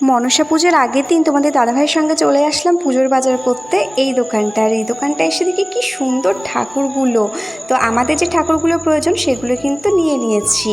মনসা পুজোর আগের দিন তোমাদের দাদাভাইয়ের সঙ্গে চলে আসলাম পুজোর বাজার করতে। এই দোকানটা আর এই দোকানটা এসে দেখি কি সুন্দর ঠাকুরগুলো। তো আমাদের যে ঠাকুরগুলো প্রয়োজন সেগুলো কিন্তু নিয়ে নিয়েছি।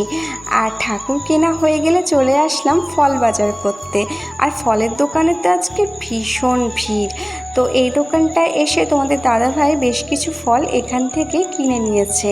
আর ঠাকুর কেনা হয়ে গেলে চলে আসলাম ফল বাজার করতে। আর ফলের দোকানে তো আজকে ভীষণ ভিড়। তো এই দোকানটায় এসে তোমাদের দাদাভাই বেশ কিছু ফল এখান থেকে কিনে নিয়েছে।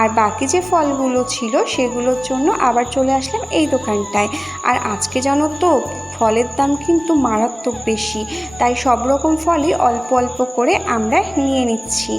আর বাকি যে ফলগুলো ছিল সেগুলোর জন্য আবার চলে আসলাম এই দোকানটায়। আর আজকে জানো তো, ফলের দাম কিন্তু মারাত্মক বেশি, তাই সব রকম ফলই অল্প অল্প করে আমরা নিয়ে নিচ্ছি।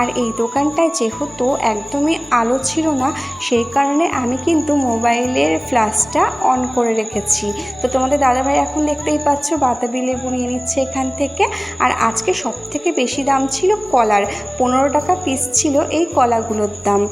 আর এই দোকানটায় যেহেতু একদমই আলো ছিল না, সেই কারণে আমি কিন্তু মোবাইলের ফ্ল্যাশটা অন করে রেখেছি। তো তোমাদের দাদাভাই এখন দেখতেই পাচ্ছ, বাতাবি লেবু নিয়ে নিচ্ছে এখান থেকে। আর আজকে সব থেকে বেশি দাম ছিল কলার। পনেরো টাকা পিস ছিল এই কলাগুলোর দাম।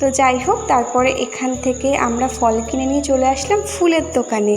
তো যাই হোক, তারপরে এখান থেকে আমরা ফল কিনে নিয়ে চলে আসলাম ফুলের দোকানে।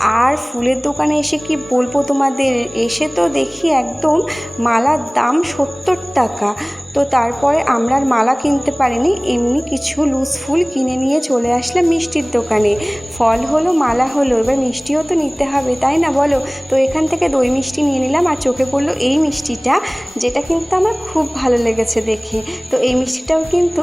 আর ফুলের দোকানে এসে কি বলব তোমাদের? এসে তো দেখি একদম মালার দাম সত্তর টাকা। তো তারপরে আমরা মালা কিনতে পারিনি, এমনি কিছু লুজ ফুল কিনে নিয়ে চলে আসলাম মিষ্টির দোকানে। ফল হলো, মালা হলো, এবার মিষ্টিও তো নিতে হবে, তাই না বলো? তো এখান থেকে দই মিষ্টি নিয়ে নিলাম আর চোখে পড়ল এই মিষ্টিটা, যেটা কিন্তু আমার খুব ভালো লেগেছে দেখে। তো এই মিষ্টিটাও কিন্তু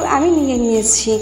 আমি নিয়ে নিয়েছি।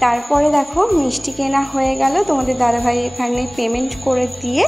তারপরে দেখো, মিষ্টি কেনা হয়ে গেল। তোমাদের দাদাভাই এখানে পেমেন্ট করে দিয়ে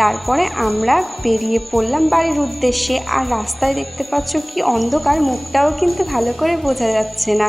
তারপরে আমরা বেরিয়ে পড়লাম বাড়ির উদ্দেশ্যে। আর রাস্তায় দেখতে পাচ্ছ কি অন্ধকার, মুখটাও কিন্তু ভালো করে বোঝা যাচ্ছে না।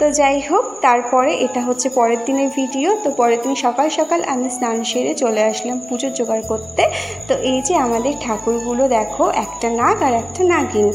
তো যাই হোক, তারপরে এটা হচ্ছে পরের দিনের ভিডিও। তো পরের দিন সকাল সকাল আমি স্নান সেরে চলে আসলাম পুজোর জোগাড় করতে। তো এই যে আমাদের ঠাকুরগুলো দেখো, একটা নাগ আর একটা নাগিন।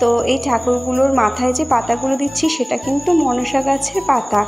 তো এই ঠাকুরগুলোর মাথায় যে পাতাগুলো দিচ্ছি, সেটা কিন্তু মনসা গাছের পাতা।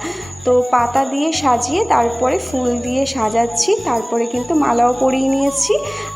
তো পাতা দিয়ে সাজিয়ে তারপরে ফুল দিয়ে সাজাচ্ছি, তারপরে কিন্তু মালাও পরিয়ে নিয়েছি।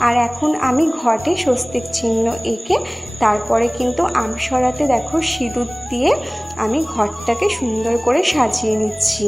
আর এখন আমি ঘটে স্বস্তিক চিহ্ন এঁকে, তারপরে কিন্তু আমসরাতে দেখো সিঁদুর দিয়ে আমি ঘরটাকে সুন্দর করে সাজিয়ে নিচ্ছি।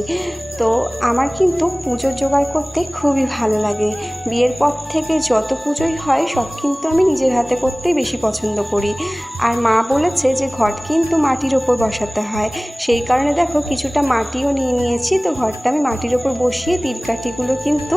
তো আমার কিন্তু পুজোর জোগাড় করতে খুবই ভালো লাগে। বিয়ের পর থেকে যত পুজোই হয়, সব কিন্তু আমি নিজের হাতে করতেই বেশি পছন্দ করি। আর মা বলেছে যে, ঘট কিন্তু মাটির ওপর বসাতে হয়। সেই কারণে দেখো, কিছুটা মাটিও নিয়ে নিয়েছি। তো ঘরটা আমি মাটির ওপর বসিয়ে তীরকাঠিগুলো কিন্তু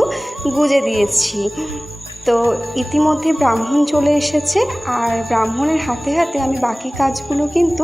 গুজে দিয়েছি। তো ইতিমধ্যে ব্রাহ্মণ চলে এসেছে আর ব্রাহ্মণের হাতে হাতে আমি বাকি কাজগুলো কিন্তু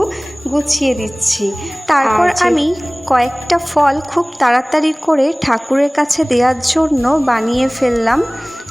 গুছিয়ে দিচ্ছি। তারপর আমি কয়েকটা ফল খুব তাড়াতাড়ি করে ঠাকুরের কাছে দেওয়ার জন্য বানিয়ে ফেললাম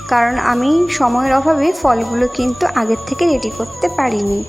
কারণ আমি সময়ের অভাবে ফলগুলো কিন্তু আগের থেকে রেডি করতে পারিনি।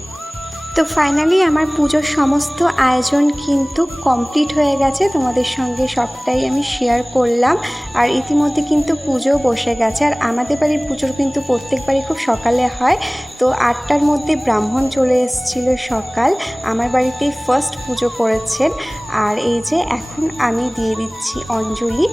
তো ফাইনালি আমার পুজোর সমস্ত আয়োজন কিন্তু কমপ্লিট হয়ে গেছে। তোমাদের সঙ্গে সবটাই আমি শেয়ার করলাম। আর ইতিমধ্যে কিন্তু পুজো বসে গেছে। আর আমাদের বাড়ির পুজোর কিন্তু প্রত্যেকবারই খুব সকালে হয়। তো আটটার মধ্যে ব্রাহ্মণ চলে এসেছিল সকাল। আমার বাড়িতেই ফার্স্ট পুজো করেছেন। আর এই যে এখন আমি দিয়ে দিচ্ছি অঞ্জলি।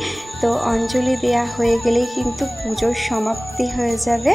তো অঞ্জলি দেয়া হয়ে গেলেই কিন্তু পুজোর সমাপ্তি হয়ে যাবে।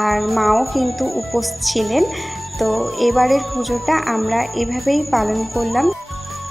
আর মাও কিন্তু উপোস ছিলেন। তো এবারের পুজোটা আমরা এভাবেই পালন করলাম।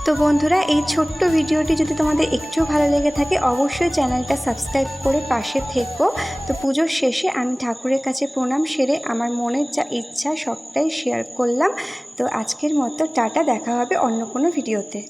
তো বন্ধুরা, এই ছোট্ট ভিডিওটি যদি তোমাদের একটু ভালো লেগে থাকে, অবশ্যই চ্যানেলটা সাবস্ক্রাইব করে পাশে থেকো। তো পুজোর শেষে আমি ঠাকুরের কাছে প্রণাম সেরে আমার মনের যা ইচ্ছা সবটাই শেয়ার করলাম। তো আজকের মতো টাটা, দেখা হবে অন্য কোনো ভিডিওতে।